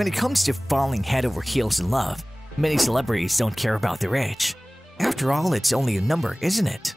When it comes to falling head over heels in love, many celebrities don't care about their age. After all, it's only a number, isn't it?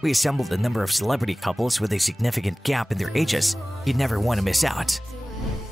We assembled a number of celebrity couples with a significant gap in their ages you'd never want to miss out.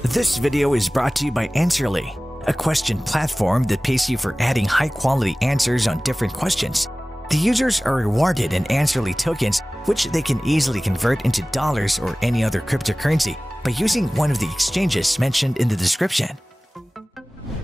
This video is brought to you by Answerly, a question platform that pays you for adding high-quality answers on different questions. The users are rewarded in Answerly tokens, which they can easily convert into dollars or any other cryptocurrency by using one of the exchanges mentioned in the description.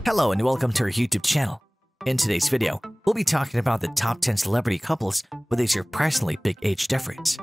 Hello and welcome to our YouTube channel. In today's video, we'll be talking about the top 10 celebrity couples with a surprisingly big age difference.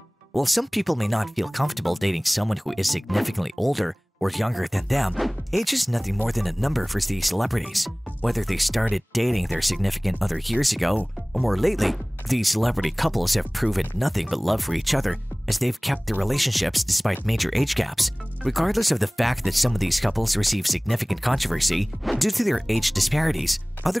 While some people may not feel comfortable dating someone who is significantly older or younger than them, age is nothing more than a number for these celebrities. Whether they started dating their significant other years ago or more lately, these celebrity couples have proven nothing but love for each other as they've kept their relationships despite major age gaps. Regardless of the fact that some of these couples receive significant controversy due to their age disparities, other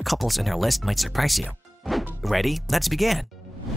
couples on our list might surprise you. Ready? Let's begin.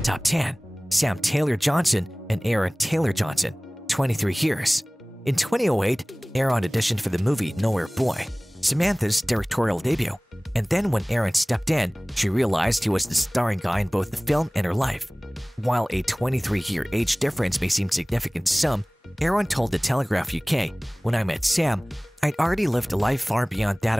Top 10 Sam Taylor Johnson and Aaron Taylor Johnson, 23 years. In 2008, Aaron auditioned for the movie Nowhere Boy, Samantha's directorial debut. And then when Aaron stepped in, she realized he was the starring guy in both the film and her life. While a 23-year age difference may seem significant to some, Aaron told The Telegraph UK, When I met Sam, I'd already lived a life far beyond that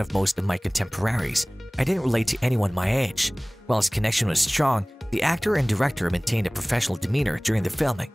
of most of my contemporaries. I didn't relate to anyone my age. While his connection was strong, the actor and director maintained a professional demeanor during the filming.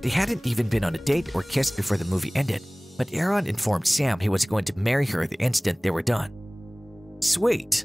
They hadn't even been on a date or kissed before the movie ended, but Aaron informed Sam he was going to marry her the instant they were done. Sweet!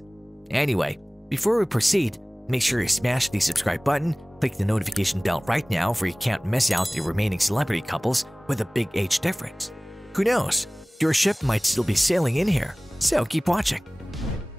Anyway, before we proceed, make sure you smash the subscribe button, click the notification bell right now for you can't miss out the remaining celebrity couples with a big age difference. Who knows, your ship might still be sailing in here, so keep watching.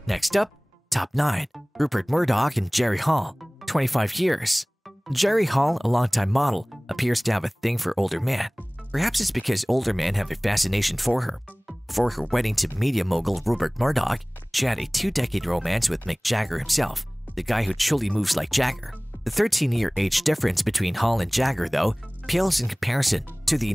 Next up, Top 9 Rupert Murdoch and Jerry Hall, 25 years. Jerry Hall, a longtime model, appears to have a thing for older men. Perhaps it's because older men have a fascination for her. For her wedding to media mogul Rupert Murdoch, she had a two-decade romance with Mick Jagger himself, the guy who truly moves like Jagger. The 13-year age difference between Hall and Jagger, though, pales in comparison to the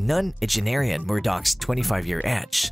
nonagenarian Murdoch's 25-year edge.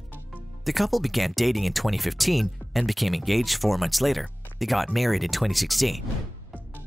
The couple began dating in 2015 and became engaged four months later. They got married in 2016.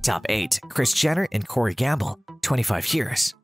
Top 8 Kris Jenner and Corey Gamble, 25 years.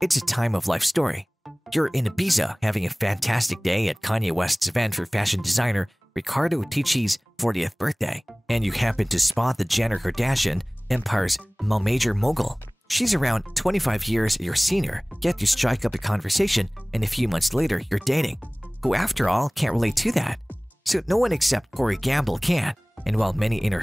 It's a time of life story. You're in Ibiza having a fantastic day at Kanye West's event for fashion designer Riccardo Tisci's 40th birthday, and you happen to spot the Jenner Kardashian, Empire's major mogul. She's around 25 years your senior, yet you strike up a conversation, and a few months later you're dating. Who, after all, can't relate to that. So no one except Corey Gamble can, and while many in her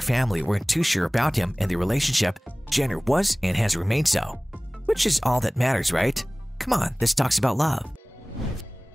family weren't too sure about him and the relationship, Jenner was and has remained so. Which is all that matters, right? Come on, this talks about love.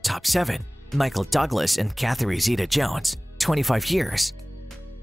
Top 7 Michael Douglas and Catherine Zeta Jones, 25 years.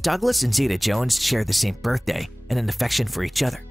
Douglas and Zeta Jones share the same birthday and an affection for each other.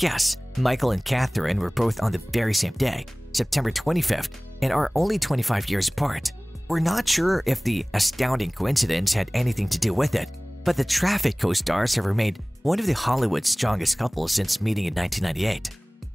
Yes, Michael and Catherine were both on the very same day, September 25th, and are only 25 years apart. We're not sure if the astounding coincidence had anything to do with it, but the Traffic co-stars have remained one of the Hollywood's strongest couples since meeting in 1998.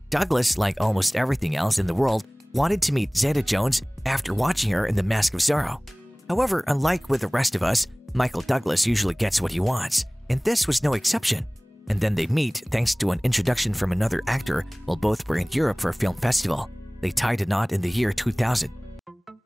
Douglas, like almost everything else in the world, wanted to meet Zeta Jones after watching her in The Mask of Zorro. However, unlike with the rest of us, Michael Douglas usually gets what he wants, and this was no exception. And then they meet thanks to an introduction from another actor while both were in Europe for a film festival. They tied a knot in the year 2000.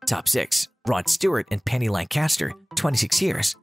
Top 6 Rod Stewart and Penny Lancaster, 26 years.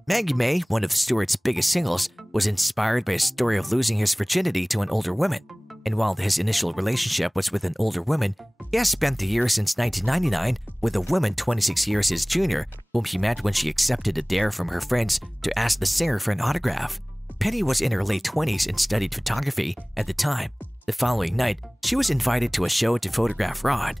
Maggie May, one of Stewart's biggest singles, was inspired by a story of losing his virginity to an older woman. And while his initial relationship was with an older woman, he has spent the years since 1999 with a woman 26 years his junior, whom he met when she accepted a dare from her friends to ask the singer for an autograph. Penny was in her late 20s and studied photography at the time. The following night, she was invited to a show to photograph Rod.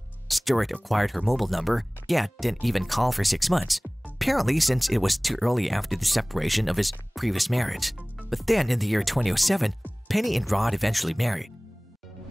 Stewart acquired her mobile number, yet didn't even call for six months, apparently since it was too early after the separation of his previous marriage. But then in the year 2007, Penny and Rod eventually married.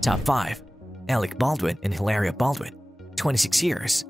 Top 5 Alec Baldwin and Hilaria Baldwin, 26 years.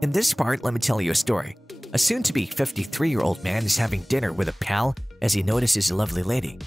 In this part, let me tell you a story. A soon-to-be 53-year-old man is having dinner with a pal as he notices a lovely lady.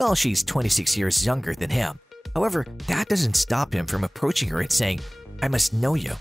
Well, she's 26 years younger than him. However, that doesn't stop him from approaching her and saying, I must know you.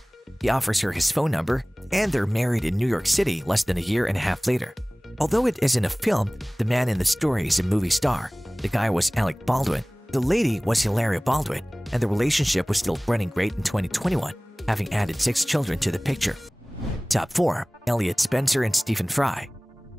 He offers her his phone number, and they're married in New York City less than a year and a half later. Although it isn't a film, the man in the story is a movie star. The guy was Alec Baldwin. The lady was Hilaria Baldwin, and the relationship was still running great in 2021, having added six children to the picture. Top 4. Elliot Spencer and Stephen Fry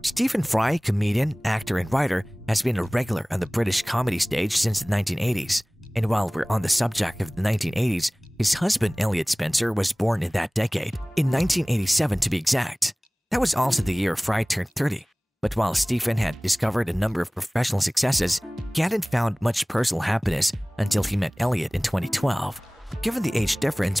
Stephen Fry, comedian, actor, and writer, has been a regular on the British comedy stage since the 1980s. And while we're on the subject of the 1980s, his husband Elliot Spencer was born in that decade, in 1987 to be exact. That was also the year Fry turned 30. But while Stephen had discovered a number of professional successes, he hadn't found much personal happiness until he met Elliot in 2012. Given the age difference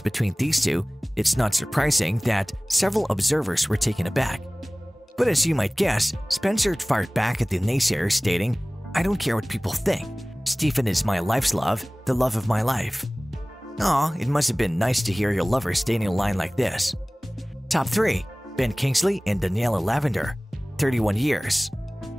between these two, it's not surprising that several observers were taken aback. But as you might guess, Spencer fired back at the naysayers stating, I don't care what people think. Stephen is my life's love, the love of my life. Aw, it must have been nice to hear your lover stating a line like this. Top 3. Ben Kingsley and Daniela Lavender 31 years.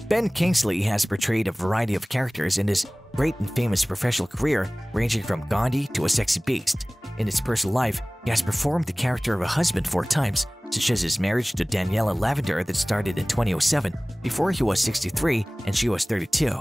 Ben Kingsley has portrayed a variety of characters in his great and famous professional career, ranging from Gandhi to a sexy beast. In his personal life, he has performed the character of a husband four times, such as his marriage to Daniela Lavender that started in 2007, before he was 63 and she was 32.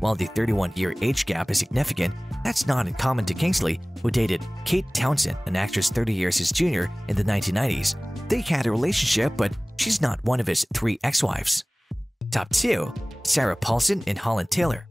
While the 31-year age gap is significant, that's not uncommon to Kingsley, who dated Kate Townsend, an actress 30 years his junior in the 1990s. They had a relationship, but she's not one of his three ex-wives. Top 2. Sarah Paulson and Holland Taylor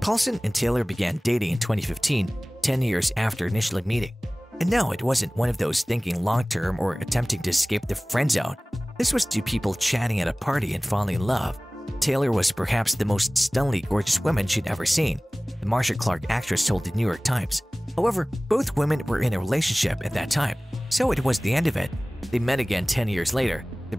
Paulson and Taylor began dating in 2015, 10 years after initially meeting. And no, it wasn't one of those thinking long-term or attempting to escape the friend zone. This was two people chatting at a party and falling in love. Taylor was perhaps the most stunningly gorgeous woman she'd ever seen, the Marcia Clark actress told the New York Times. However, both women were in a relationship at that time, so it was the end of it. They met again 10 years later. They're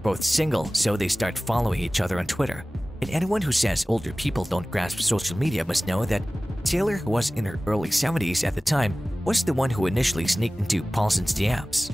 both single, so they start following each other on Twitter. And anyone who says older people don't grasp social media must know that Taylor, who was in her early 70s at the time, was the one who initially sneaked into Paulson's DMs.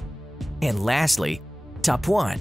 And lastly, top 1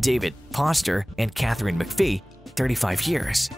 David Foster and Katharine McPhee, 35 years.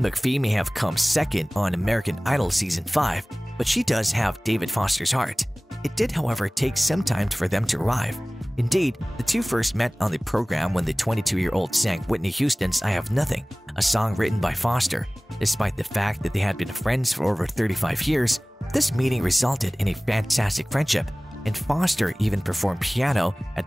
McPhee may have come second on American Idol Season 5, but she does have David Foster's heart. It did, however, take some time for them to arrive. Indeed, the two first met on the program when the 22-year-old sang Whitney Houston's I Have Nothing, a song written by Foster. Despite the fact that they had been friends for over 35 years, this meeting resulted in a fantastic friendship, and Foster even performed piano at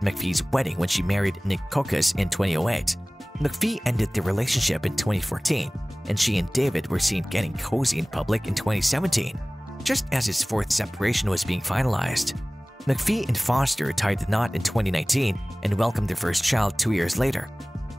McPhee's wedding when she married Nick Cokas in 2008. McPhee ended their relationship in 2014, and she and David were seen getting cozy in public in 2017, just as his fourth separation was being finalized. McPhee and Foster tied the knot in 2019 and welcomed their first child two years later.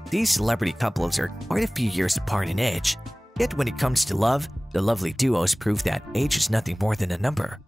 These celebrity couples are quite a few years apart in age, yet when it comes to love, the lovely duos prove that age is nothing more than a number.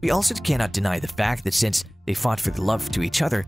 We also cannot deny the fact that since they fought for the love to each other,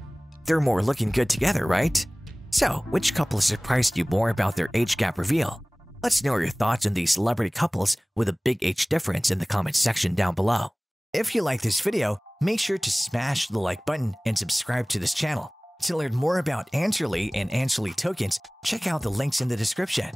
they're more looking good together, right? So, which couple surprised you more about their age gap reveal? Let's know your thoughts on these celebrity couples with a big age difference in the comments section down below. If you like this video, make sure to smash the like button and subscribe to this channel. To learn more about Answerly and Answerly tokens, check out the links in the description.